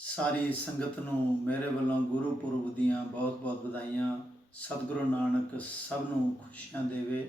ਸਾਰੀ ਸੰਗਤ ਨੂੰ ਮੇਰੇ ਵੱਲੋਂ ਗੁਰੂ ਪੁਰਬ ਦੀਆਂ ਬਹੁਤ-ਬਹੁਤ ਵਧਾਈਆਂ। ਸਤਿਗੁਰੂ ਨਾਨਕ ਸਭ ਨੂੰ ਖੁਸ਼ੀਆਂ ਦੇਵੇ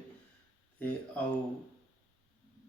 ਤੇ ਆਓ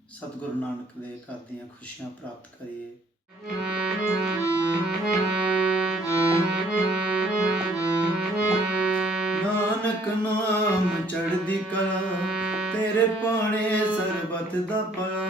ਸਤਿਗੁਰੂ ਨਾਨਕ ਦੇ ਘਰ ਦੀਆਂ ਖੁਸ਼ੀਆਂ ਪ੍ਰਾਪਤ ਕਰੀਏ। ਨਾਨਕ ਨਾਮ ਚੜ੍ਹਦੀ ਕਲਾ, ਤੇਰੇ ਪਾਣੇ ਸਰਬਤ ਦਾ ਭਲਾ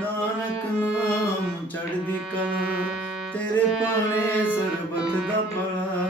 ਨਾਨਕ ਨਾਮ ਚੜ੍ਹਦੀ ਕਲਾ ਤੇਰੇ ਪਾਣੇ ਸਰਬਤ ਦਾ ਭਲਾ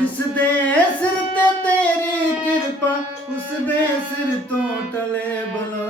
ਜਿਸ ਦੇ ਸਿਰ ਤੇ ਤੇਰੀ ਕਿਰਪਾ ਉਸ ਦੇ ਸਿਰ ਤੋਂ ਟਲੇ ਬਲਾ।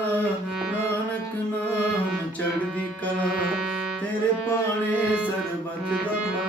ਨਾਨਕ ਨਾਮ ਚੜ੍ਹਦੀ ਕਲਾ, ਤੇਰੇ ਪਾਣੇ ਸਰਬਤ ਦਾ ਭਲਾ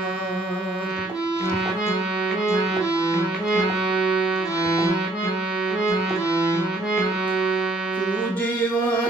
ਤੂੰ ਜੀਵਾਂ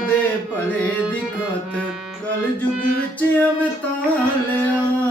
ਭਲੇ ਦੀ ਖਾਤਰ ਕਲ ਯੁਗ ਵਿੱਚ ਅਵਤਾਰ ਲਿਆ।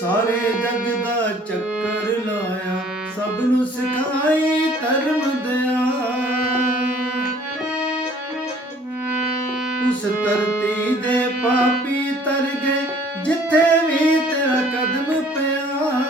ਸਾਰੇ ਜਗ ਦਾ ਚੱਕਰ ਲਾਇਆ, ਸਭ ਨੂੰ ਸਿਖਾਈ ਧਰਮ ਦਿਆ ਉਸ ਧਰਤੀ ਦੇ ਪਾਪੀ ਤਰ ਗਏ ਜਿੱਥੇ ਵੀ ਤੇਰਾ ਕਦਮ ਪਿਆ।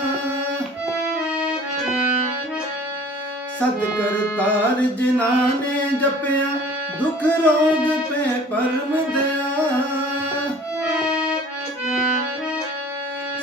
ਸਤ ਕਰਤਾਰ ਜਿਨ੍ਹਾਂ ਨੇ ਜਪਿਆ, ਦੁੱਖ ਰੋਗ ਪੇ ਪਰਮ ਦਿਆ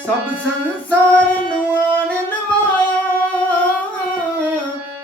ਸਭ ਸੰਸਾਰ ਨੂੰ ਆਣ ਨਵਾਇਆ।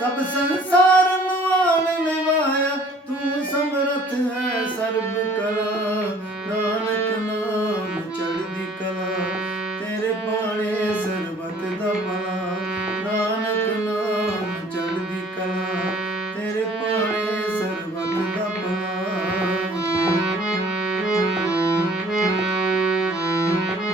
ਸਭ ਸੰਸਾਰ ਨੂੰ ਆਣ ਨਵਾਇਆ। ਤੂੰ ਸਮਰਥ ਹੈ ਸਰਬ ਕਲਾ। ਨਾਨਕ ਨਾਮ ਚੜ੍ਹਦੀ ਕਲਾ। ਤੇਰੇ ਬਾਣੇ ਸਰਬਤ ਦਾ ਭਲਾ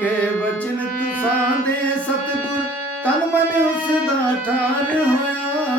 ਕੇ ਵਚਨ ਤੁਸਾਂ ਦੇ ਸਤਿਗੁਰ, ਤਨ ਮਨ ਉਸ ਦਾ ਠਾਰ ਹੋਇਆ।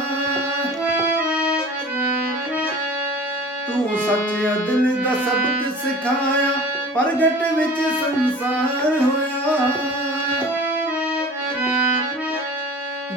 ਤੂੰ ਸੱਚ ਅਦਲ ਦਾ ਸਬਕ ਸਿਖਾਇਆ, ਪ੍ਰਗਟ ਵਿੱਚ ਸੰਸਾਰ ਹੋਇਆ।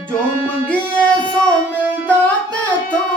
ਜੋ ਮੰਗੀਏ ਸੋ ਮਿਲਦਾ ਤੇਥੋਂ,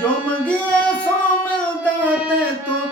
ਜੋ ਮੰਗੀਏ ਸੋ ਮਿਲਦਾ ਤੇਥੋਂ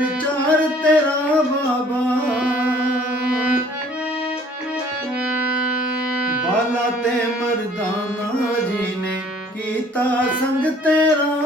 ਇਹ ਤੇਰਾ ਬਾਬਾ। ਬਾਲਾ ਤੇ ਮਰਦਾਨਾ ਜੀ ਨੇ ਕੀਤਾ ਸੰਗ ਤੇਰਾ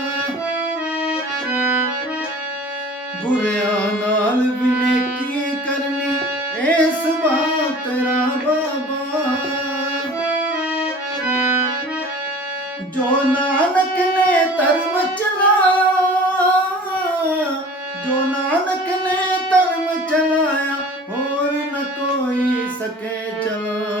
ਕੋਈ ਚਲਾ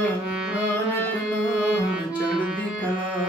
ਨਾਨਕ ਨਾਮ ਚੜ੍ਹਦੀ ਕਲਾ,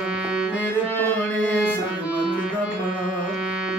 ਤੇਰੇ ਪਾਣੇ ਸਰਬਤ ਦਾ ਭਲਾ,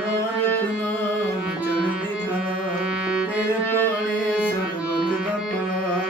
ਨਾਨਕ ਨਾਮ ਚੜ੍ਹਦੀ ਕਲਾ, ਤੇਰੇ ਪਾਣੇ ਸਰਬਤ ਦਾ ਭਲਾ।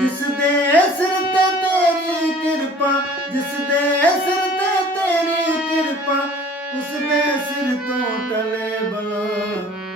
ਜਿਸ ਦੇ ਸਿਰ ਤੇ ਤੇਰੀ ਕਿਰਪਾ, ਜਿਸ ਦੇ ਸਿਰ ਤੇ ਤੇਰੀ ਕਿਰਪਾ, ਉਸ ਦੇ ਸਿਰ ਤੋਂ ਟਲੇ ਬਲਾ,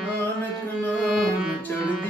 ਨਾਨਕ ਨਾਮ ਚੜ੍ਹਦੀ